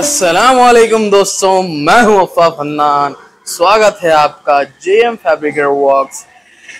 असलकुम दोस्तों। मैं हूँ अफ़ा फन्नान। स्वागत है आपका J M fabricator works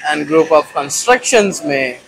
and group of construction में।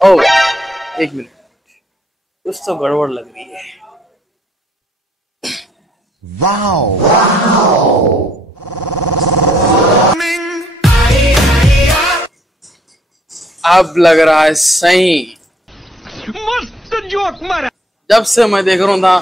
ओ एक मिनट। कुछ तो गड़बड़ लग रही है। वाओ अब लग रहा है सही। मस्त जोक मारा। जब से मैं देख रहा था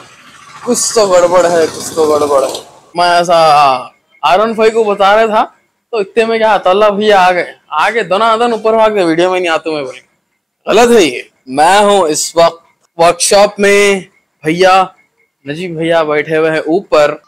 कुछ तो गड़बड़ है, कुछ तो गड़बड़ है। मैं ऐसा आर फाइव को बता रहा था तो इतने में क्या तल्ला भैया आ गए। आगे दनादन ऊपर भाग गए, वीडियो में नहीं आते मैं बोले गलत है ये। मैं हूँ इस वक्त वर्कशॉप में भैया, नजीब भैया बैठे हुए हैं ऊपर।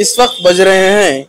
इस वक्त बज रहे हैं,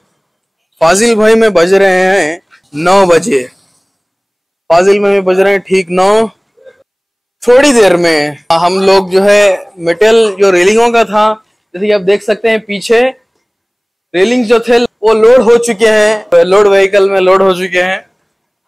फाजिल भाई में बज रहे हैं नौ बजे। फाजिल में बज रहे हैं ठीक नौ। थोड़ी देर में हम लोग जो है मेटल जो रेलिंगों का था, जैसे कि आप देख सकते हैं पीछे रेलिंग जो थे, वो लोड हो चुके हैं। लोड व्हीकल में लोड हो चुके हैं।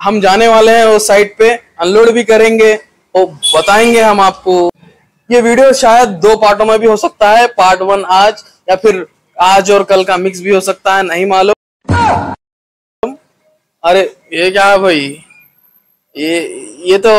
हम जाने वाले हैं उस साइड पे अनलोड भी करेंगे, वो बताएँगे हम आपको। ये वीडियो शायद दो पार्टों में भी हो सकता है पार्ट वन आज, या फिर आज और कल का मिक्स भी हो सकता है, नहीं मालूम। अरे, ये क्या है भाई? ये ये तो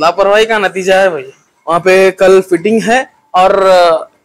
लापरवाही का नतीजा है भाई। वहाँ पे कल फिटिंग है और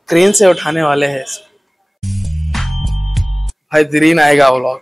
क्रेन से उठाने वाले हैं इसे। बेहतरीन आएगा व्लॉग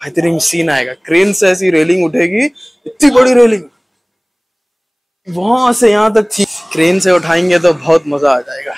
बेहतरीन सीन आएगा। क्रेन से ऐसी रेलिंग उठेगी, इतनी बड़ी रेलिंग वहाँ से यहाँ तक थी। क्रेन से उठाएँगे तो बहुत मज़ा आ जाएगा।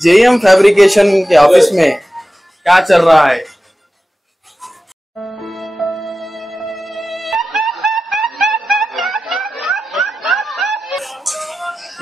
जेएम फैब्रिकेशन के ऑफ़िस में क्या चल रहा है?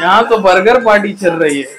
यहाँ तो बर्गर पार्टी चल रही है।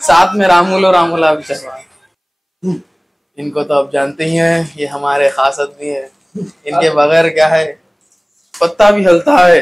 साथ में रामूलो रामूला भी चल रहा है। इनको तो आप जानते ही हैं ये हमारे खास आदमी है। इनके बगैर क्या है? पत्ता भी हलता है।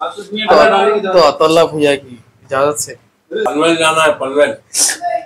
तो, तो अतुल्ला भैया की इजाज़त से। पनवेल जाना है पनवेल।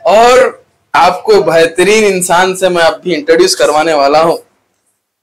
और आपको बेहतरीन इंसान से मैं अभी इंट्रोड्यूस करवाने वाला हूँ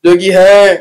जो कि है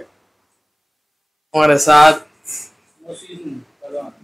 हमारे साथ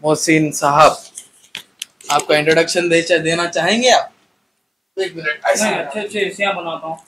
मोहसिन साहब। आपका इंट्रोडक्शन दे देना चाहेंगे आप? एक मिनट ऐसे अच्छे अच्छे एशिया बनाता हूँ।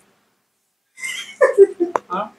हाँ?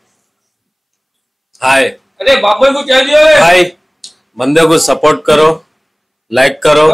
हाय अरे बाबू को क्या दिया है। हाय बंदे को सपोर्ट करो लाइक करो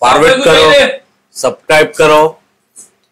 फॉरवर्ड करो सब्सक्राइब करो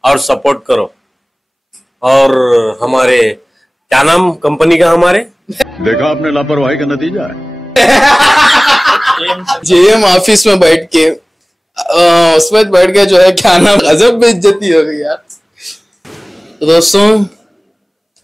और सपोर्ट करो। और हमारे क्या नाम कंपनी का हमारे? देखा आपने लापरवाही का नतीजा है। जेएम ऑफ़िस में बैठ के उसमें बैठ के जो है क्या नाम गजब बेइज्जती हो गई यार। तो दोस्तों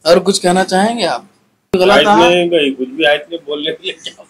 और कुछ कहना चाहेंगे आप? गलत गई कुछ भी आयत में बोलने के लिए क्या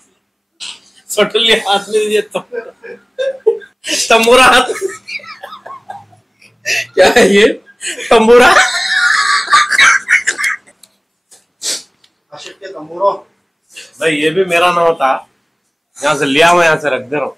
सटले हाथ में ये तंबूरा हाथ क्या है ये? तंबूरा? भाई ये भी मेरा नाम था। यहाँ से लिया मैं यहाँ से रख दे रहा हूँ।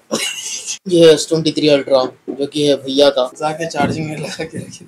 ये है एस ट्वेंटी थ्री अल्ट्रा जो कि है भैया का। जाके चार्जिंग में लगा के रखी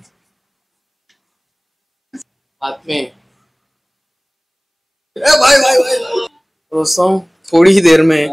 हाथ में। भाई भाई भाई। दोस्तों थोड़ी ही देर में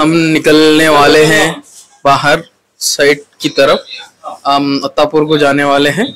हम निकलने वाले हैं बाहर साइड की तरफ़। हम अत्तापुर को जाने वाले हैं।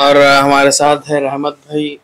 और हमारे साथ है रहमत भाई।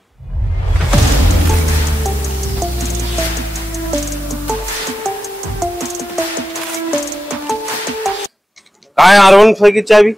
कहा है आर वन फाइव की चाबी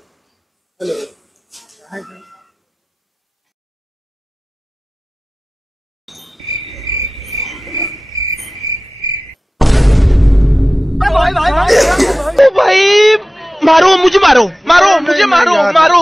भाई मारो मुझे मारो मारो मुझे मारो मारो।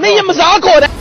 नहीं ये मज़ाक हो रहा है।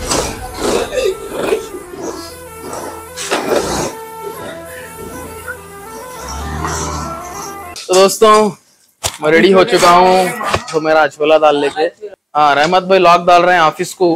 तो दोस्तों मैं रेडी हो चुका हूँ। तो मेरा छोला दाल लेके। हाँ रहमत भाई लॉक डाल रहे हैं ऑफ़िस को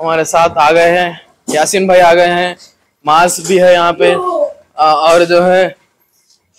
हमारे साथ आ गए हैं। यासिन भाई आ गए हैं मास भी है यहाँ पे। आ, और जो है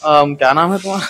अम, क्या नाम है तुम्हारा?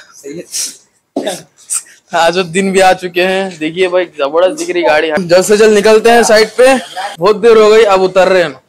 आज दिन भी आ चुके हैं। देखिए भाई ज़बरदस्त दिख रही गाड़ी। जल्द से जल्द निकलते हैं साइड पे। बहुत देर हो गई अब उतर रहे हैं।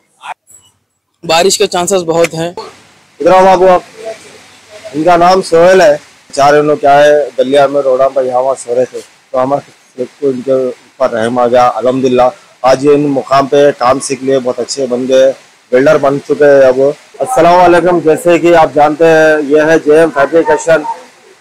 बारिश के चांसेस बहुत हैं। इधर आओ बाबू आप। इनका नाम सोहेल है। चार लोग क्या है? गलिया में रोड़ा पर यहाँ वहाँ सो रहे थे। तो हमारे को इनके ऊपर रहम आ गया। अलहमदिल्ला आज इन मुकाम पे काम सीख लिए, बहुत अच्छे बन गए, बिल्डर बन चुके हैं अब। वालेकुम जैसे कि आप जानते हैं यह है जे एम फैब्रिकेशन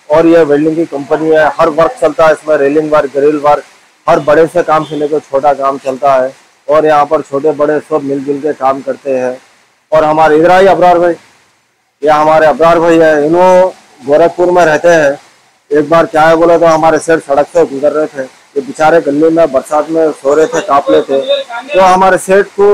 और यह वेल्डिंग की कंपनी है। हर वर्क चलता है इसमें, रेलिंग वर्क, ग्रिल वर्क, हर बड़े से काम से लेकर छोटा काम चलता है। और यहाँ पर छोटे बड़े सब मिलजुल के काम करते हैं। और हमारे इधर ही अबरार भाई। ये हमारे अबरार भाई है। इन्हों गोरखपुर में रहते हैं। एक बार क्या है बोले तो हमारे सेठ सड़क से गुजर रहे थे। ये बेचारे गली में, बरसात में सो रहे थे काप रहे थे। तो हमारे सेठ को,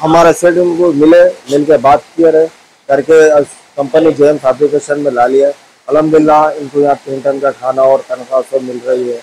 हमारे सेठ उनको मिले मिल के बात किए रहे। करके कंपनी जे एम फैब्रिकेशन में ला लिया। अलहमदिल्ला, इनको यहाँ तीन टन का खाना और तनख्वाह सब मिल रही है।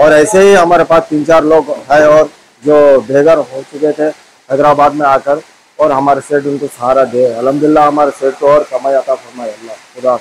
और ऐसे ही हमारे पास तीन चार लोग हैं और जो बेघर हो चुके थे, हैदराबाद में आकर। और हमारे सेठ उनको सहारा दे। अलहमदिल्ला, हमारे सेठ को और कमाई आता फरमाए अल्लाह, खुदा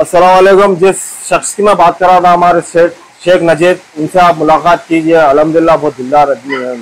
वालेकुम जिस शख्स की मैं बात कर रहा था हमारे शेख शेख नजीब उनसे आप मुलाकात कीजिए। अलहमदिल्ला बहुत दिलदार आदमी है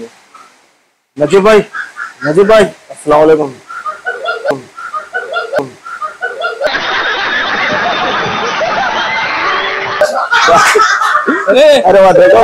नजीब भाई नजीब भाई अस्सलाम वालेकुम अरे वाह देखो।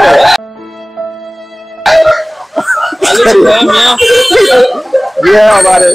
ये हमारे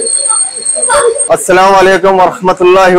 अस्सलाम वालेकुम वरहमतुल्लाहि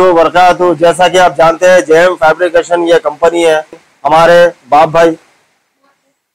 जैसा कि आप जानते हैं जेएम फैब्रिकेशन ये कंपनी है हमारे बाप भाई।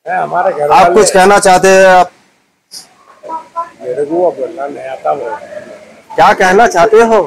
हमारे घर आप कुछ कहना चाहते हैं आप? क्या कहना चाहते हो?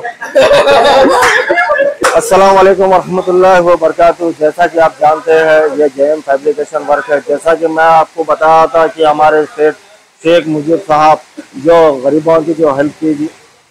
अस्सलाम वालेकुम वरहमतुल्लाहि व जैसा कि आप जानते हैं ये जेएम फैब्रिकेशन वर्क है। जैसा कि मैं आपको बताया था कि हमारे शेख शेख मुजीब साहब जो गरीबों की जो हेल्प की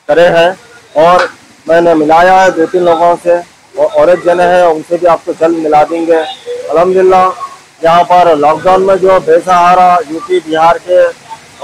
करे हैं और मैंने मिलाया है दो तीन लोगों से। और औरत जने हैं, उनसे भी आपको जल्द मिला देंगे। अल्हम्दुलिल्लाह, यहाँ पर लॉकडाउन में जो बेसहारा यूपी, बिहार के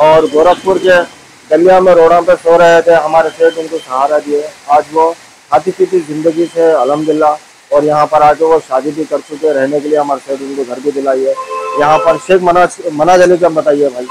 और गोरखपुर के गलिया में रोडों पे सो रहे थे, हमारे सेठ उनको सहारा दिए। आज वो खाती पीती ज़िंदगी से अलहमदिल्ला और यहाँ पर आके वो शादी भी कर चुके रहने के लिए हमारे सेठ उनको घर भी दिलाई है यहाँ पर शेख मनाज मनाज अली का बताइए भाई।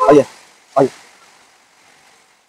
आइए आइए।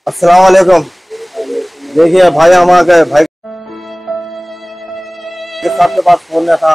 अस्सलाम वालेकुम। देखिए भाई हमारे भाई के साहब के पास फ़ोन था।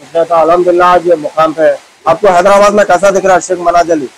उसने कहा अलहमदिल्ला आज ये मुकाम पे आपको हैदराबाद में कैसा दिख रहा है शेख मनाज अली?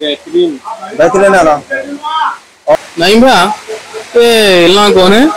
बेहतरीन। बेहतरीन है ना? नहीं भैया ये कौन है?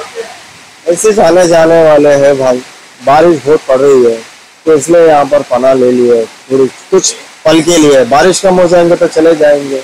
ऐसे जाने जाने वाले हैं भाई। बारिश बहुत पड़ रही है तो इसलिए यहाँ पर पना ले लिए। थोड़ी कुछ पल के लिए। बारिश कम हो जाएँगे तो चले जाएँगे।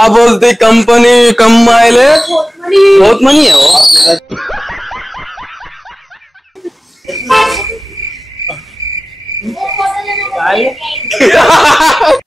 क्या बोलते कंपनी कम माइले बहुत मनी। है वो।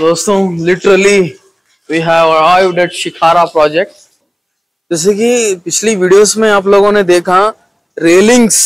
दोस्तों literally we have arrived at Shikhara project जैसे कि पिछली वीडियोस में आप लोगों ने देखा रेलिंग्स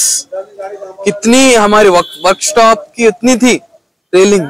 कितनी हमारी वर्कशॉप की इतनी थी रेलिंग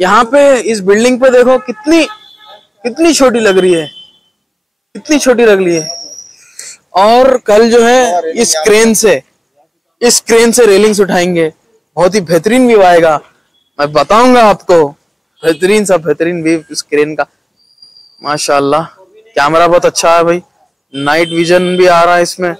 यहाँ पे इस बिल्डिंग पे देखो कितनी कितनी छोटी लग रही है, कितनी छोटी लग रही है। और कल जो है, इस क्रेन से, इस क्रेन से रेलिंग्स उठाएँगे। बहुत ही बेहतरीन व्यू आएगा। मैं बताऊँगा आपको। बेहतरीन सा, बेहतरीन व्यू स्क्रीन क्रेन का। माशाल्लाह कैमरा बहुत अच्छा है भाई। नाइट विजन भी आ रहा है इसमें।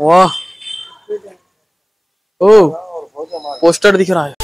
वाह। ओ पोस्टर दिख रहा है।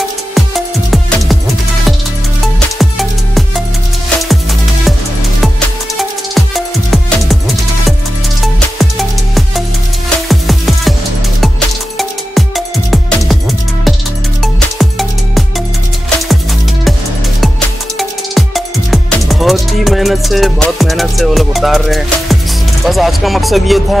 ही मेहनत से, बहुत मेहनत से वो लोग उतार रहे हैं। बस आज का मकसद ये था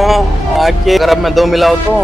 आके अगर अब मैं दो मिलाओ तो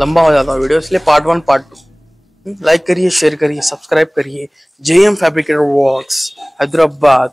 लंबा हो जाता वीडियो, इसलिए part one part two like करिए शेयर करिए सब्सक्राइब करिए। J M fabricator works Hyderabad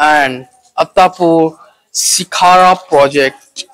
and Attapur Shikhara project